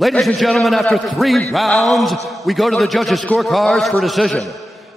Ladies and gentlemen, after three rounds, we go to the judges' scorecards for decision.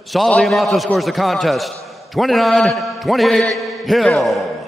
Sal D'Amato scores the contest. 29 28 Hill.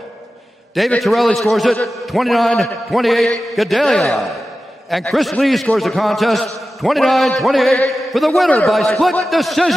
David Tirelli scores it. 29 28 Gadelha. And Chris Lee scores the contest. 29 28 for the winner by split decision,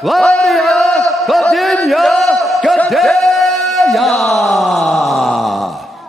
Claudia Claudia Gadelha.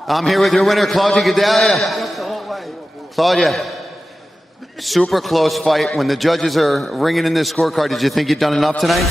I'm here with your winner, Claudia Gadelha. Claudia, super close fight. When the judges are ringing in this scorecard, did you think you'd done enough tonight?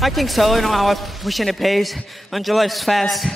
I think so. You know, I was pushing the pace. Angela's fast.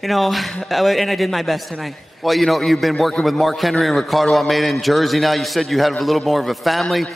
You know, and I did my best tonight. Well, you know, you've been working with Mark Henry and Ricardo Almeida in Jersey now. You said you had a little more of a family.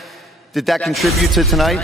Did that contribute to tonight?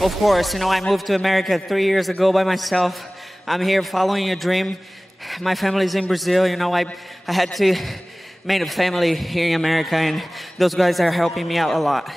Of course. You know, I moved to America three years ago by myself. I'm here following a dream. My family's in Brazil. You know, I, I had to make a family here in America, and those guys are helping me out a lot.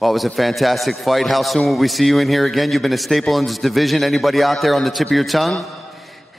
Well, it was a fantastic fight. How soon will we see you in here again? You've been a staple in this division. Anybody out there on the tip of your tongue?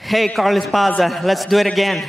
Hey, Carla Esparza, let's do it again.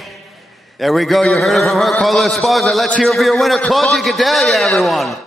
There we go. You heard it from her, Carla Esparza. Let's hear it for your winner, Claudia Gadelha, everyone.